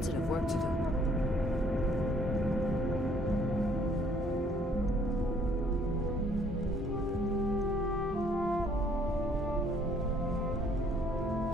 mountain of work to do.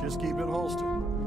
Just keep it holstered.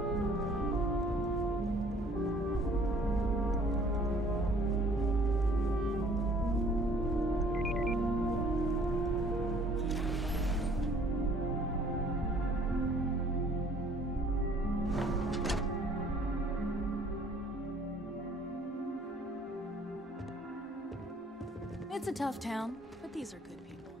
Town, but these are good people.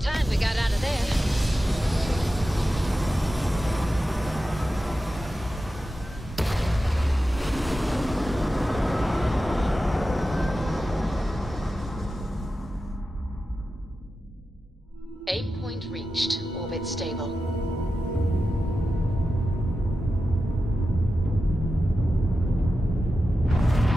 About time we got out of there.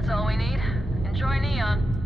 That's all we need. Enjoy Neon.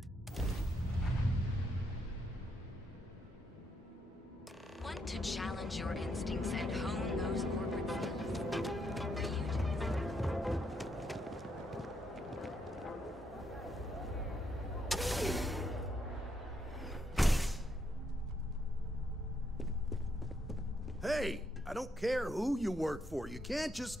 For. You can't just.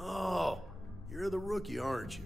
Oh, you're the rookie, aren't you?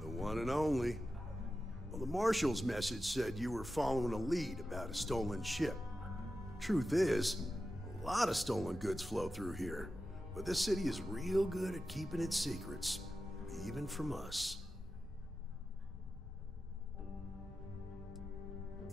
The one and only. Well, the marshal's message said you were following a lead about a stolen ship. Truth is, a lot of stolen goods flow through here, but this city is real good at keeping its secrets, even from us.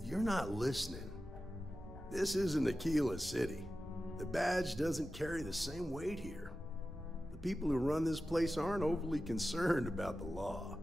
You're not listening. This isn't Akila City. The badge doesn't carry the same weight here. The people who run this place aren't overly concerned about the law.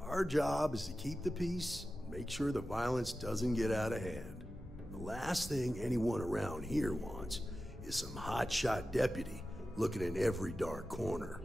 Our job is to keep the peace, make sure the violence doesn't get out of hand. The last thing anyone around here wants is some hotshot deputy looking in every dark corner.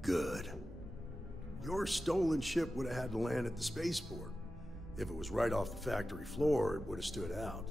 Good. Your stolen ship would have had to land at the spaceport. If it was right off the factory floor, it would have stood out.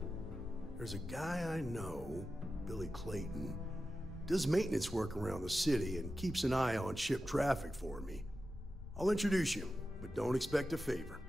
There's a guy I know, Billy Clayton, does maintenance work around the city and keeps an eye on ship traffic for me. I'll introduce you, but don't expect a favor.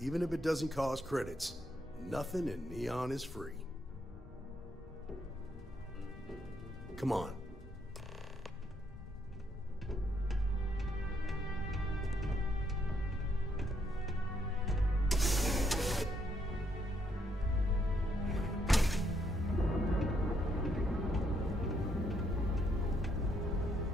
Even if it doesn't cost credits, nothing in Neon is free. Come on.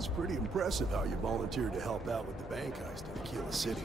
Was pretty impressive how you volunteered to help out with the bank heist in Akila City.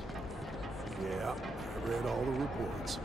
Yeah, I read all the reports.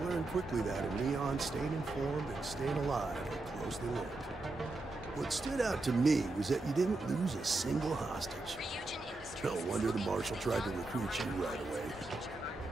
I learned quickly that a Neon staying informed and staying alive are closely linked. What stood out to me was that you didn't lose a single hostage. No wonder the marshal tried to recruit you right away.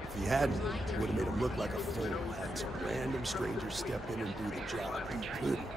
If he hadn't, it would have made him look like a fool, had some random stranger step in and do the job he couldn't.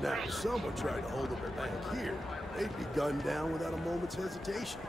Now, someone tried to hold up a bank here, they'd be gunned down without a moment's hesitation.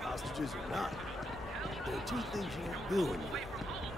Hostages or not. There are two things you don't do in here.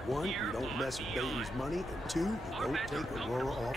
One, you don't mess with Bailey's money, and two, you don't take Aurora.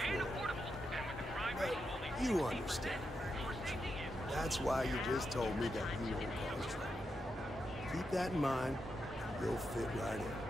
But you understand. That's why you just told me that you won't cause trouble. Keep that in mind, and you'll fit right in.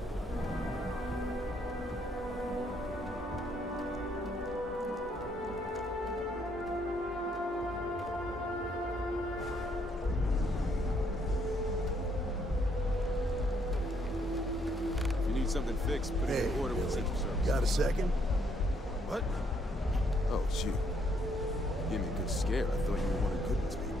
Gave me a good scare. I thought you were one of Goodman's people.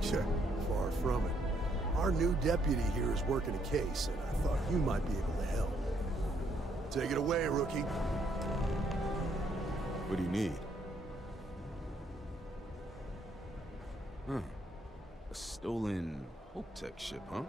Sure, far from it. Our new deputy here is working a case, and I thought you might be able to help. Take it away, rookie. What do you need? Huh. A stolen HopeTech ship, huh?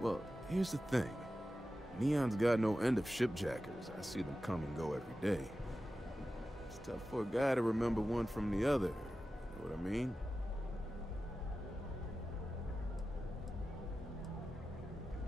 Well, here's the thing. Neon's got no end of shipjackers. I see them come and go every day. Tough for a guy to remember one from the other. You know what I mean?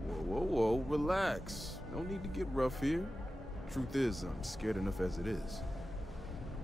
Whoa, whoa, whoa, relax. No need to get rough here. Truth is, I'm scared enough as it is.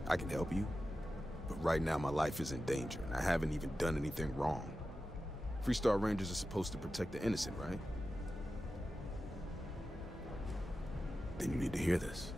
I can help you, but right now my life is in danger, and I haven't even done anything wrong. Freestar Rangers are supposed to protect the innocent, right? Then you need to hear this.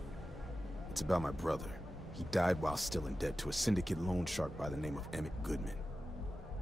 It's about my brother. He died while still in debt to a syndicate loan shark by the name of Emmett Goodman.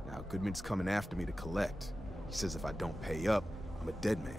Now, Goodman's coming after me to collect. He says if I don't pay up, I'm a dead man.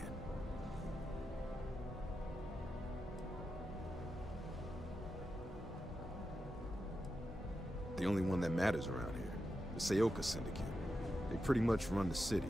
The only one that matters around here. The Seoka Syndicate. They pretty much run the city.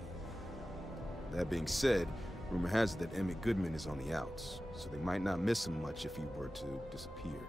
That being said, rumor has it that Emmett Goodman is on the outs, so they might not miss him much if he were to disappear.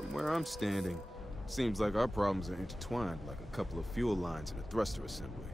From where I'm standing, seems like our problems are intertwined like a couple of fuel lines in a thruster assembly.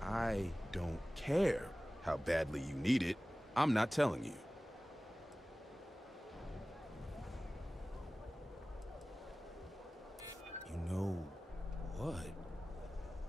I don't care how badly you need it. I'm not telling you. You know what?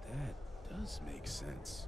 That does make sense.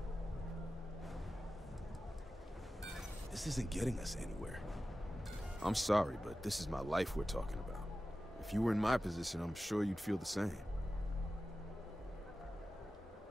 This isn't getting us anywhere. I'm sorry, but this is my life we're talking about. If you were in my position, I'm sure you'd feel the same.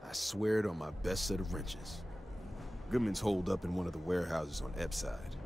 I swear it on my best set of wrenches. Goodman's holed up in one of the warehouses on Ebbside.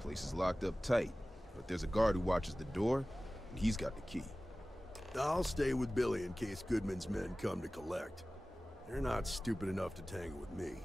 Place is locked up tight, but there's a guard who watches the door, and he's got the key. I'll stay with Billy in case Goodman's men come to collect. They're not stupid enough to tangle with me.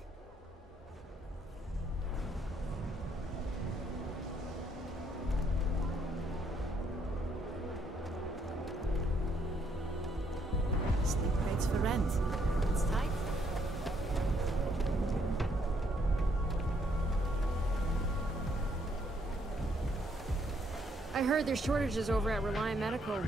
Heard there's shortages over at Reliant Medical.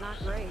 Not great.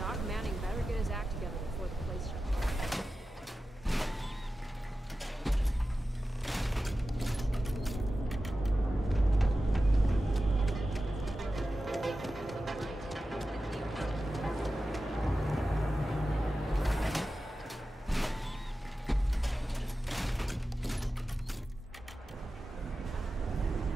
Doc Manning better get his act together before the place shuts down.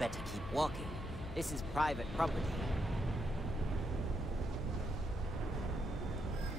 Better keep walking. This is private property.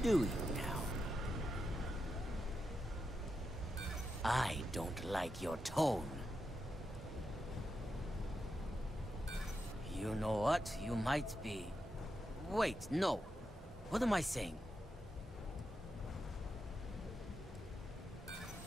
Do you now? I don't like your tone. You know what? You might be... Wait, no. What am I saying?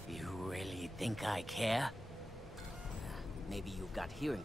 You really think I care? Maybe you've got hearing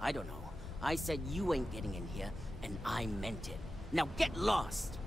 I don't know. I said you ain't getting in here, and I meant it. Now get lost!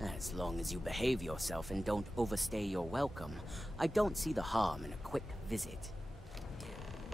As long as you behave yourself and don't overstay your welcome, I don't see the harm in a quick visit.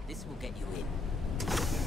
This will get you in.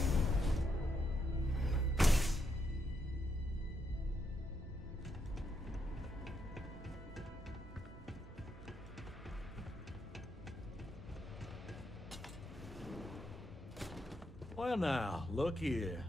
Now, look here.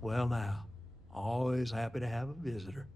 Well now, always happy to have a visitor.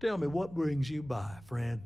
Tell me, what brings you by, friend?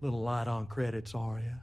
Little light on credits, are you?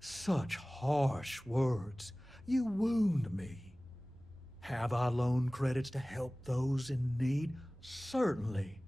Such harsh words. You wound me. Have I loaned credits to help those in need? Certainly.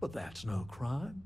But that's no crime.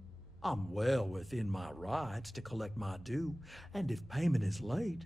I'm well within my rights to collect my due, and if payment is late,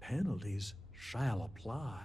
penalties shall apply.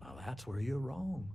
Now that's where you're wrong.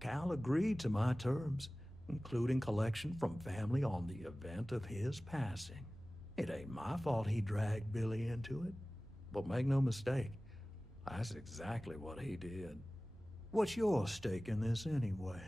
Cal agreed to my terms, including collection from family on the event of his passing. It ain't my fault he dragged Billy into it. But make no mistake, that's exactly what he did. What's your stake in this anyway?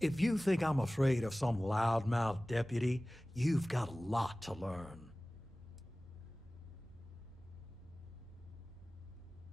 If you think I'm afraid of some loudmouth deputy, you've got a lot to learn.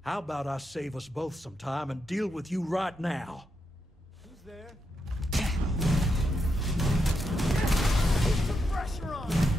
How about I save us both some time and deal with you right now? Who's there? Pressure on!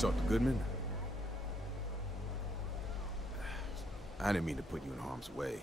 Talk to Goodman? I didn't mean to put you in harm's way.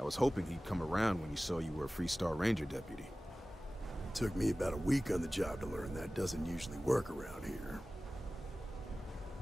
I was hoping he'd come around when he saw you were a Freestar Ranger deputy. It Took me about a week on the job to learn that doesn't usually work around here.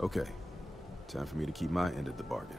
Okay. Time for me to keep my end of the bargain.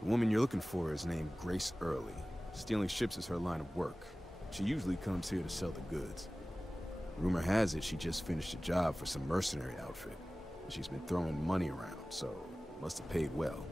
The woman you're looking for is named Grace Early. Stealing ships is her line of work. She usually comes here to sell the goods. Rumor has it she just finished a job for some mercenary outfit. And she's been throwing money around, so must have paid well.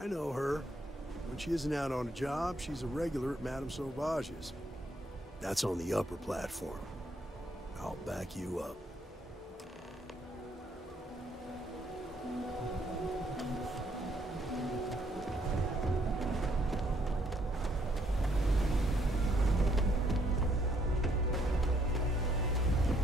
I know her. When she isn't out on a job, she's a regular at Madame Sauvage's. That's on the upper platform. I'll back you up.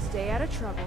Stay out of trouble.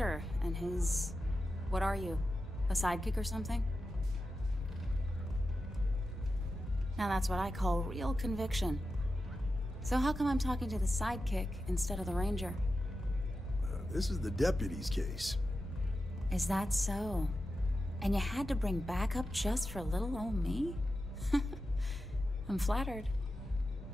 Ranger, and his. What are you? A sidekick or something? Now that's what I call real conviction. So how come I'm talking to the sidekick instead of the ranger? Uh, this is the deputy's case. Is that so? And you had to bring backup just for little old me? I'm flattered.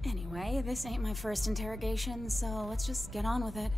Anyway, this ain't my first interrogation, so let's just get on with it.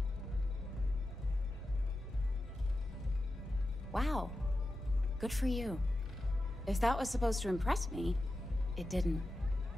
Wow. Good for you. If that was supposed to impress me, it didn't.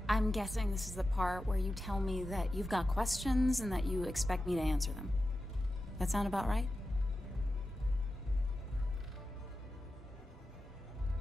I'm guessing this is the part where you tell me that you've got questions and that you expect me to answer them. That sound about right?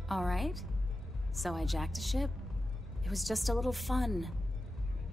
All right. So I jacked a ship. It was just a little fun.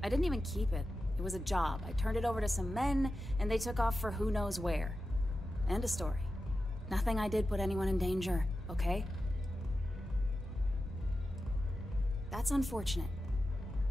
I didn't even keep it. It was a job. I turned it over to some men, and they took off for who knows where. End of story. Nothing I did put anyone in danger, okay? That's unfortunate.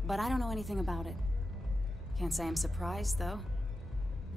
But I don't know anything about it. Can't say I'm surprised, though.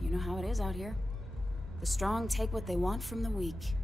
You know how it is out here. The strong take what they want from the weak.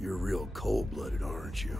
You're real cold-blooded, aren't you?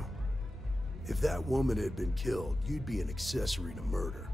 If that woman had been killed, you'd be an accessory to murder.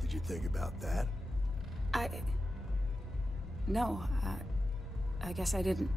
Did you think about that? I... No, I... I guess I didn't.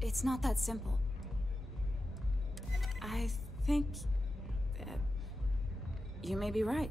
It's not that simple. I think... that you may be right.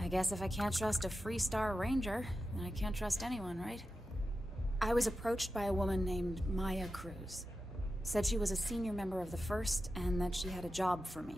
I guess if I can't trust a Freestar Ranger, then I can't trust anyone, right? I was approached by a woman named Maya Cruz. Said she was a senior member of the First and that she had a job for me.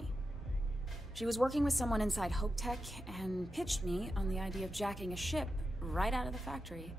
She was working with someone inside HopeTech and pitched me on the idea of jacking a ship right out of the factory.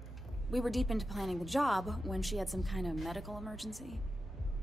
We were deep into planning the job when she had some kind of medical emergency.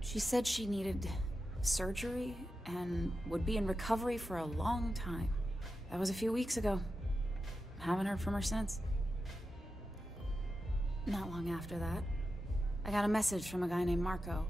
She said she needed surgery and would be in recovery for a long time. That was a few weeks ago. Haven't heard from her since. Not long after that, I got a message from a guy named Marco.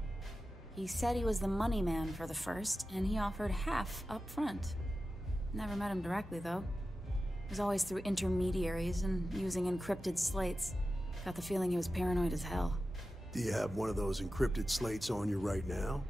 He said he was the money man for the first, and he offered half up front. Never met him directly, though. It was always through intermediaries and using encrypted slates. Got the feeling he was paranoid as hell. Do you have one of those encrypted slates on you right now?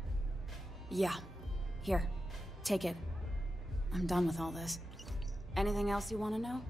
Yeah. Here. Take it. I'm done with all this. Anything else you want to know?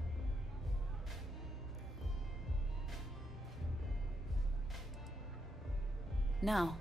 No.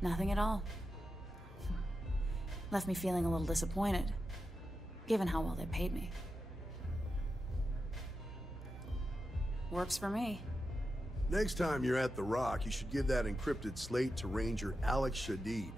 Nothing at all. Left me feeling a little disappointed, given how well they paid me. Works for me. Next time you're at the Rock, you should give that encrypted slate to Ranger Alex Shadid.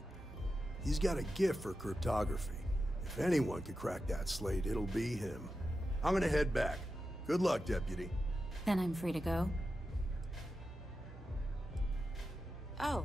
He's got a gift for cryptography. If anyone could crack that slate, it'll be him. I'm gonna head back. Good luck, Deputy. Then I'm free to go. Oh.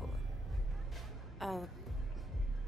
Uh.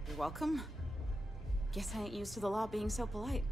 You're welcome. Guess I ain't used to the law being so polite.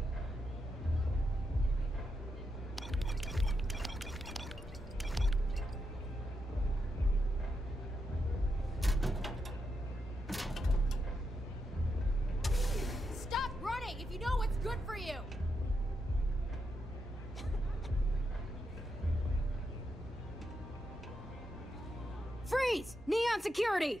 Security!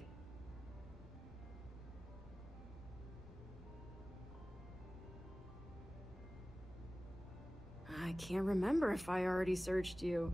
I can't remember if I already searched you.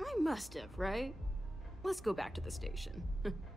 I must have, right? Let's go back to the station.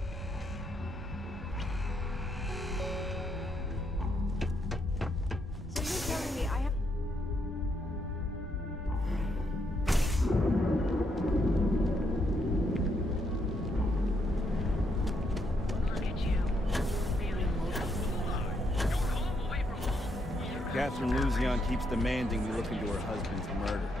Catherine Luzion keeps demanding we look into her husband's murder.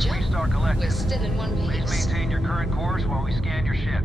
Have been Welcome a to good the jump. Freestar Collective. We're still in one Please maintain your current course while we scan your ship.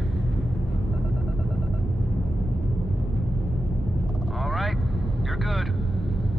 All right, you're good.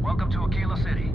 Welcome to Akila City.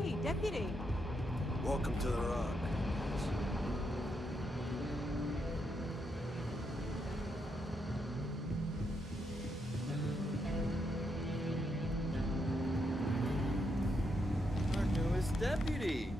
Hey, deputy. Welcome to the rock. Our newest deputy.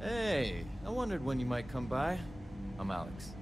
Hey, I wondered when you might come by. I'm Alex.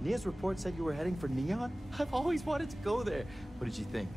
Nia's report said you were heading for Neon? I've always wanted to go there. What did you think?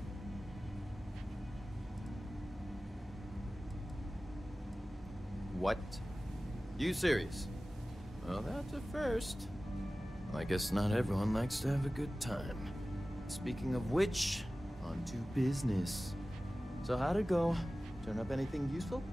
You serious? Well, that's a first. I guess not everyone likes to have a good time. Speaking of which, on to business. So how'd it go? Turn up anything useful?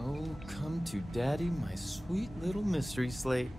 Oh, come to daddy, my sweet little mystery slate.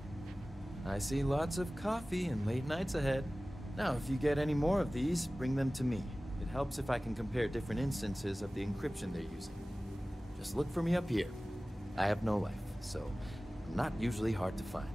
I see lots of coffee and late nights ahead. Now, if you get any more of these, bring them to me. It helps if I can compare different instances of the encryption they're using. Just look for me up here. I have no life, so I'm not usually hard to find.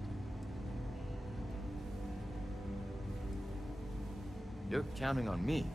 You're counting on me.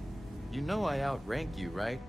You know I outrank you, right?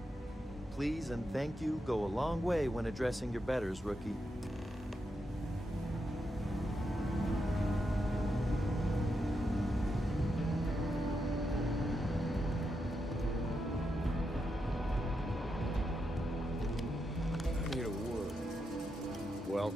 Please and thank you go a long way when addressing your betters, rookie.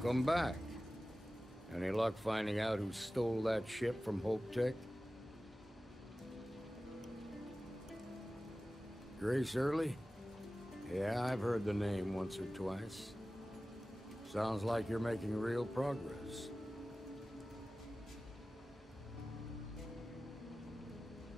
Welcome back. Any luck finding out who stole that ship from HopeTech? Grace Early? Yeah, I've heard the name once or twice. Sounds like you're making real progress.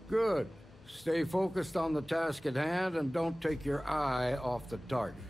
Good. Stay focused on the task at hand and don't take your eye off the target.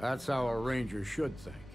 That's how a ranger should think.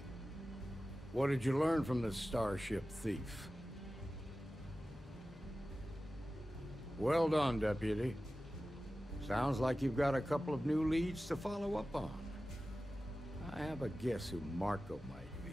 What did you learn from the starship thief? Well done, Deputy. Sounds like you've got a couple of new leads to follow up on. I have a guess who Marco might be.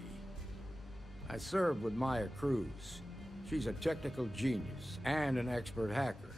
I served with Maya Cruz. She's a technical genius and an expert hacker.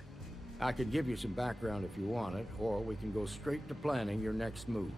I can give you some background if you want it, or we can go straight to planning your next move.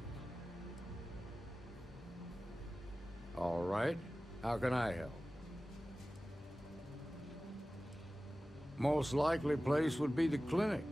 All right. How can I help? Most likely place would be the clinic.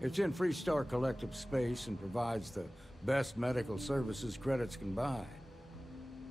It's in Freestar Collective space and provides the best medical services credits can buy.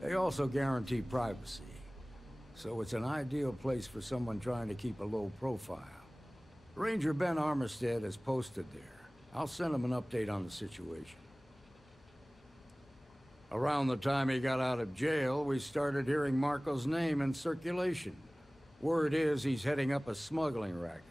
They also guarantee privacy. So it's an ideal place for someone trying to keep a low profile. Ranger Ben Armistead is posted there. I'll send him an update on the situation. Around the time he got out of jail, we started hearing Marco's name in circulation. Word is he's heading up a smuggling racket.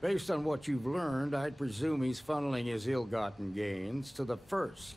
Based on what you've learned, I'd presume he's funneling his ill-gotten gains to the first.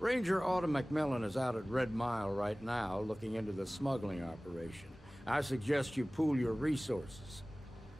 Ranger Autumn McMillan is out at Red Mile right now, looking into the smuggling operation. I suggest you pool your resources.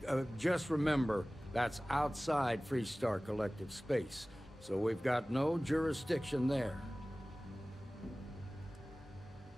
Uh, just remember, that's outside Freestar Collective space, so we've got no jurisdiction there.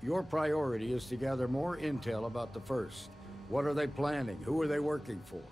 Your priority is to gather more intel about the First. What are they planning? Who are they working for?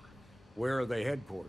Where are they headquartered?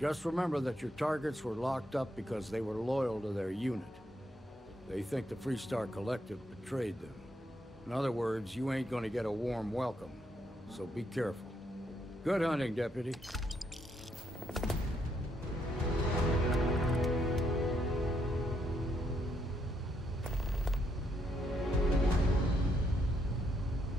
Just remember that your targets were locked up because they were loyal to their unit. They think the Freestar Collective betrayed them. In other words, you ain't gonna get a warm welcome, so be careful. Good hunting, Deputy.